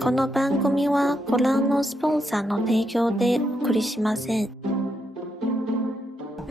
この番組はご覧のスポンサーの提供でお送りしません。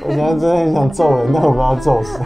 我现在真的很想揍人，但我不知道揍谁。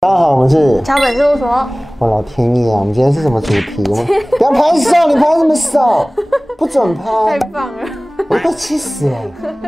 大家好，我们是桥本事务所，我老天爷啊！我们今天是什么主题？我们不要拍手，你拍什么手？不准太拍！棒了！我快气死了！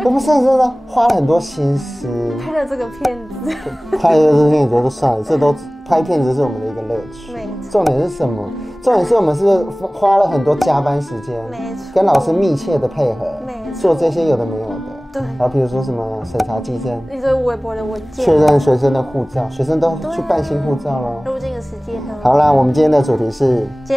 我们上次真的花了很多心思，拍了这个片子，拍的这个片子都算了，这都拍片子是我们的一个乐趣。没错重点是什么？重点是我们是不是花了很多加班时间，没错跟老师密切的配合，没错做这些有的没有的。对然后比如说什么审查计证、一堆微博的文件，确认学生的护照，学生都去办新护照喽。入境的时间呢？好啦，我们今天的主题是今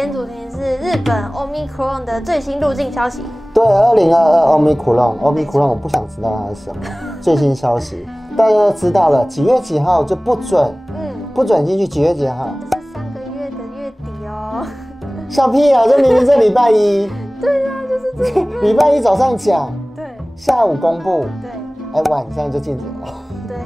天主题是日本 Omicron 的最新入境消息。对二零二二 Omicron，Omicron 我不想知道它是什么 最新消息，大家都知道了，几月几号就不准嗯，不准进去，几月几号？这是上个月的月底哦。笑屁啊！这明明是礼拜一，对呀、就是这个。礼拜一早上讲，对下午公布，对哎，晚上就禁止了。对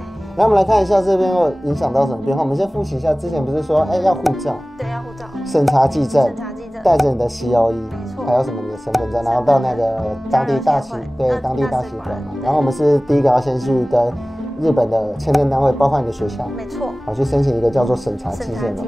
来，我们来看一下这边会影响到什么变化。我们先复习一下，之前不是说，哎，要护照、对，要护照、审查记证审、查记证。带着你的 COE，错还有什么你的身份证，然后到那个当地大使对当地大使馆馆嘛。然后我们是第一个要先去跟日本的签证单位，包括你的学校，没错，好去申请一个叫做审查审查记证的。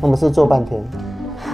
我们是做半天，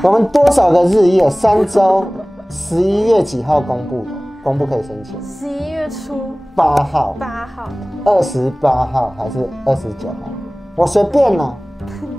我们多少个日夜？三周，十一月几号公布的？公布可以申请。十一月初八号、八号，二十八号还是二十九号？我随便啦，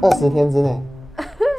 二十天之内，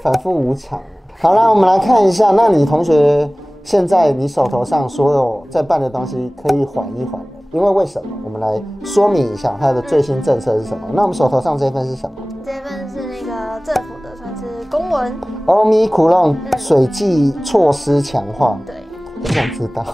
反复无常。好啦，我们来看一下，那你同学现在你手头上所有在办的东西可以缓一缓了，因为为什么？我们来说明一下它的最新政策是什么。那我们手头上这份是什么？这份是那个政府的，算是公文。欧米苦弄水际措施强化。对，我想知道。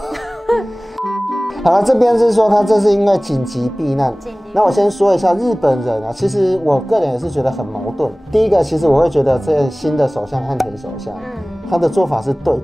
好了，这边是说他这是因为紧急避难。那我先说一下日本人啊，其实我个人也是觉得很矛盾。第一个，其实我会觉得这新的首相汉田首相，嗯，他的做法是对的，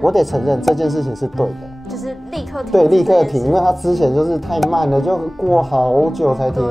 我得承认这件事情是对的。就是立刻停。对，立刻停，因为他之前就是太慢了，就过好久才停，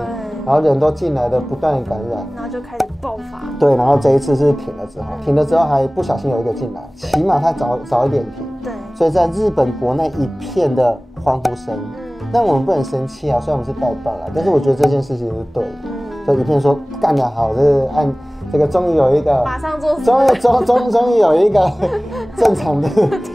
然后人都进来的不断的感染。然后就开始爆发。对，然后这一次是停了之后，停了之后还不小心有一个进来，起码他早早一点停。对，所以在日本国内一片的欢呼声。嗯但我们不能生气啊，虽然我们是代办了，但是我觉得这件事情是对的。嗯，所以一片说干得好，这个按这个终于有一个，马上做终于终终终于有一个 正常的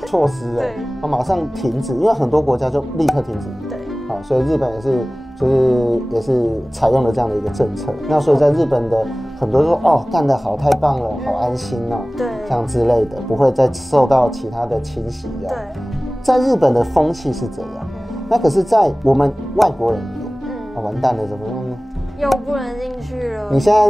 措施了对，啊，马上停止，因为很多国家就立刻停止。对，好，所以日本也是就是也是采用了这样的一个政策。那所以在日本的很多人说哦干得好，太棒了，好安心哦，对这样之类的，不会再受到其他的侵袭这样。对，在日本的风气是这样，那可是，在我们外国人眼，嗯，啊，完蛋了，怎么弄呢？又不能进去了。你现在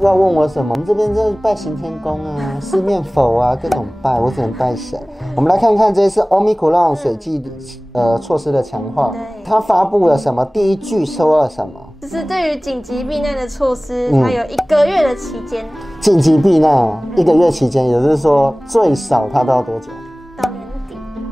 要问我什么？我们这边在拜行天宫啊，四面佛啊，各种拜，我只能拜神。我们来看看这次 Omicron 水剂呃措施的强化对，它发布了什么？第一句说了什么？就是对于紧急避难的措施，嗯它有一个月的期间紧急避难哦，一个月期间，也就是说最少它都要多久？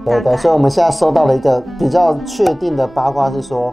对对，所以我们现在收到了一个比较确定的八卦是说，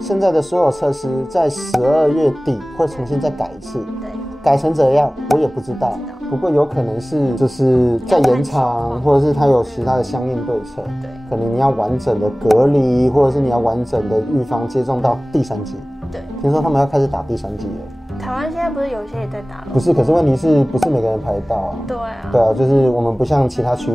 现在的所有设施在十二月底会重新再改一次，对。改成怎样我也不知道，不过有可能是就是在延长，或者是它有其他的相应对策，对。可能你要完整的隔离，或者是你要完整的预防接种到第三剂。对，听说他们要开始打第三剂了，台湾现在不是有一些也在打了？不是？可是问题是不是每个人排得到啊？对啊，对啊，就是我们不像其他区域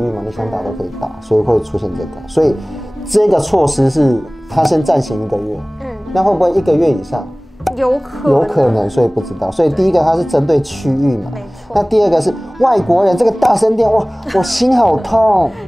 嘛，你想打都可以打，所以会出现这个。所以这个措施是它先暂行一个月，嗯，那会不会一个月以上？有可有可能，所以不知道。所以第一个它是针对区域嘛没，错那第二个是外国人，这个大声电哇，我心好痛。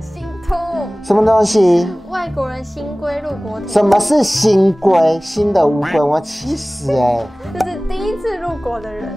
什么东西？外国人新规入国体，什么是新规？新的乌龟，我气死哎、就是第一次入国的人，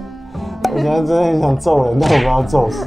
我现在真的很想揍人，但我不知道揍谁。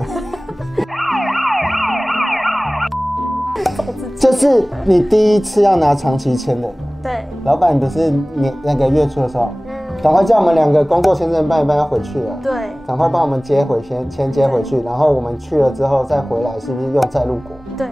就是你第一次要拿长期签的，对，老板不是年那个月初的时候，嗯，赶快叫我们两个工作签证办一办要回去了，对，赶快帮我们接回先签接回去，然后我们去了之后再回来，是不是又再入国？对。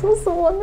说死我呢？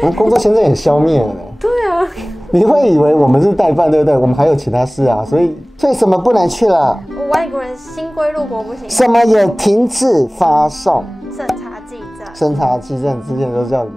我 们工作签证也消灭了呢。对啊，你会以为我们是代办，对不对？我们还有其他事啊，所以所以什么不能去了？外国人新规入国不行，什么也停止发送审查记证审查记证，之前都是这样的。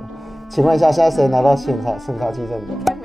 请问一下，现在谁拿到审查审查记证的？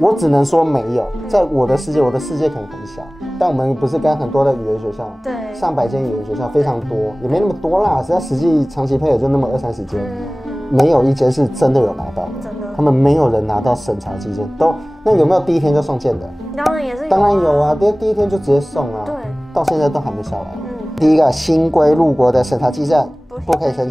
我只能说没有，在我的世界，我的世界可能很小，但我们不是跟很多的语言学校，对上百间语言学校非常多，也没那么多啦，实在实际长期配也就那么二三十间，嗯，没有一间是真的有拿到的，真的他们没有人拿到审查基证，都那有没有第一天就送件的？当然也是当然有啊，第第一天就直接送啊，对，到现在都还没下来。嗯，第一个新规入国的审查基证不不可以申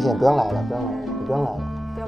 请，不用来了，不用来了，你不用来了。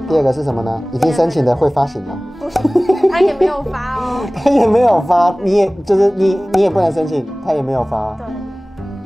第二个是什么呢？已经申请的会发行吗？不行，他也没有发哦，他也没有发，你也就是你你也不能申请，他也没有发。对，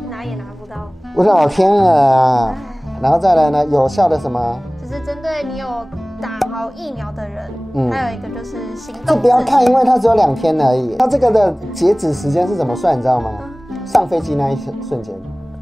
拿也拿不到，我的老天鹅啊！然后再来呢，有效的什么？就是针对你有打好疫苗的人，嗯还有一个就是行这动自不要看，因为它只有两天而已。它这个的截止时间是怎么算？你知道吗？嗯上飞机那一瞬间，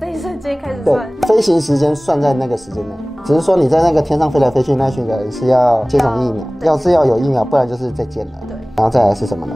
这一瞬间开始对算，，飞行时间算在那个时间内。只是说你在那个天上飞来飞去那群人是要接种疫苗，对要是要有疫苗，不然就是再见了。对然后再来是什么呢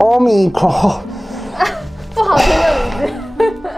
？Omicron，不好听的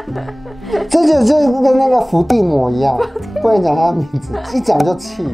名字，这就就跟那个伏地魔一样，不能讲他的名字，一讲就气。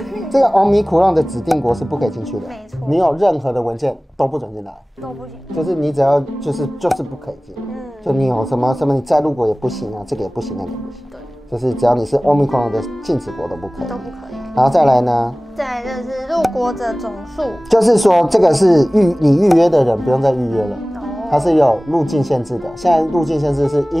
这个 Omicron 的指定国是不可以进去的，没错。你有任何的文件都不准进来，都不行，就是你只要就是就是不可以进。嗯，就你有什么什么你再入国也不行啊，这个也不行，那个也不行，对，就是只要你是 Omicron 的禁止国都不可以。都。不可以。然后再来呢，再来就是入国者总数，就是说这个是预你预约的人不用再预约了，哦，它是有入境限制的。现在入境限制是一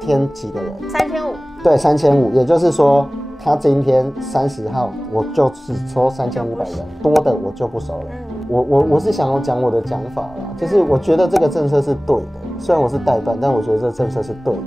天几个人？三千五，对，三千五，也就是说他今天三十号我就只抽三千五百人，多的我就不收了。嗯，我我我是想要讲我的讲法啦，就是我觉得这个政策是对的，虽然我是代办，但我觉得这个政策是对的。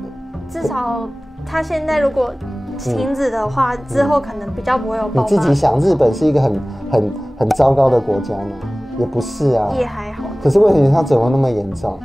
至少他现在如果停止的话，之后可能比较不会有你爆发，自己想，日本是一个很很很糟糕的国家吗？也不是啊。也还好，可是为什么他怎么那么严重？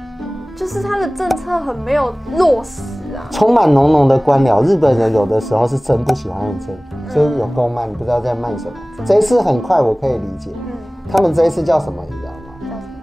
就是他的政策很没有落实啊。充满浓浓的官僚，日本人有的时候是真不喜欢认真，就是有够慢，你不知道在慢什么。这一次很快，我可以理解。嗯，他们这一次叫什么，你知道吗？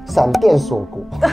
闪电锁国。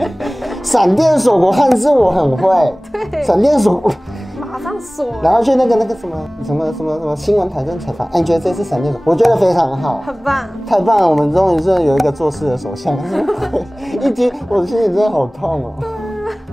闪电锁国汉字我很会。对，闪电锁国，马上锁，然后去那个那个什么什么什么什么新闻台跟采访，哎，你觉得这次闪电锁，我觉得非常好。很棒。太棒了！我们终于是有一个做事的首相，一听我的心里真的好痛哦，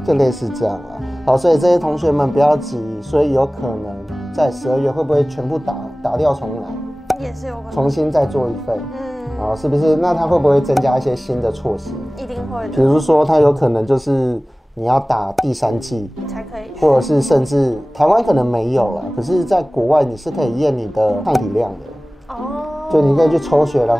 就类似这样了。好，所以这些同学们不要急，所以有可能在十二月会不会全部打打掉重来，也是有可能，重新再做一份嗯，啊？是不是？那他会不会增加一些新的措施？一定会比，如说，他有可能就是你要打第三剂，才可以。或者是甚至台湾可能没有了，可是在国外你是可以验你的抗体量的。哦，就你可以去抽血，然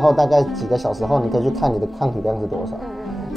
后大概几个小时后，你可以去看你的抗体量是多少。嗯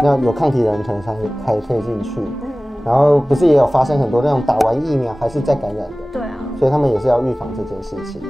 那有抗体的人可能才才可以进去。嗯嗯，然后不是也有发生很多那种打完疫苗还是在感染的，对啊，所以他们也是要预防这件事情。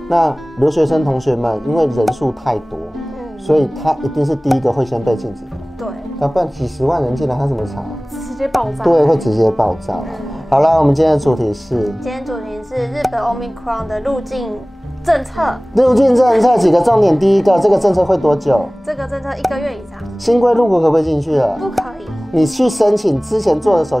那留学生同学们因为人数太多，嗯，所以他一定是第一个会先被禁止的。对，那不然几十万人进来，他怎么查？直接爆炸。对，会直接爆炸了。好啦，我们今天的主题是今天主题是日本 Omicron 的入境政策，入境政策几个重点。第一个，这个政策会多久？这个政策一个月以上新规入国可不可以进去了？不可以，你去申请之前做的手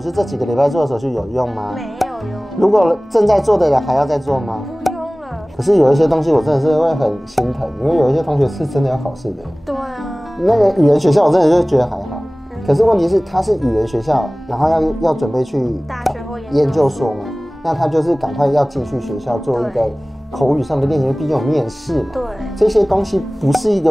续，这几个礼拜做的手续有用吗？没有用，如果正在做的人还要再做吗？不用了。可是有一些东西我真的是会很心疼，因为有一些同学是真的要考试的。对啊，那个语言学校我真的就觉得还好，嗯可是问题是他是语言学校，然后要要准备去大学或研研究所嘛，那他就是赶快要进去学校做一个口语上的练习，因为毕竟有面试嘛。对这些东西不是一个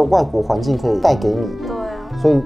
外国环境可以带给你的。对啊，所以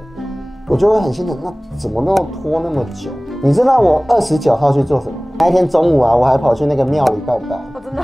我就会很心疼，那怎么那么拖那么久？你知道我二十九号去做什么？那一天中午啊，我还跑去那个庙里拜拜，我真的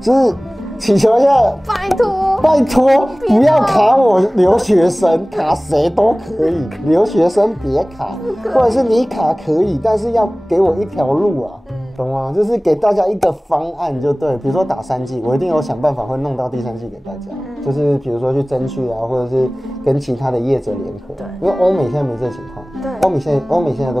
就是祈求一下，拜托，拜托不要卡我留学生，卡谁都可以，留学生别卡，或者是你卡可以，但是要给我一条路啊。嗯，懂吗？就是给大家一个方案就对，比如说打三季，我一定有想办法会弄到第三季给大家，就是比如说去争取啊，或者是跟其他的业者联合，对因为欧美现在没这个情况，对欧美现在欧美现在都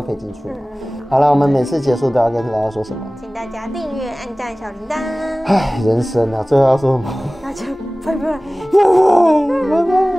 可以进出。嗯好了，我们每次结束都要跟大家说什么？请大家订阅、按赞、小铃铛，唉，人生啊，最后要说什么？那就 拜拜。拜拜，拜拜。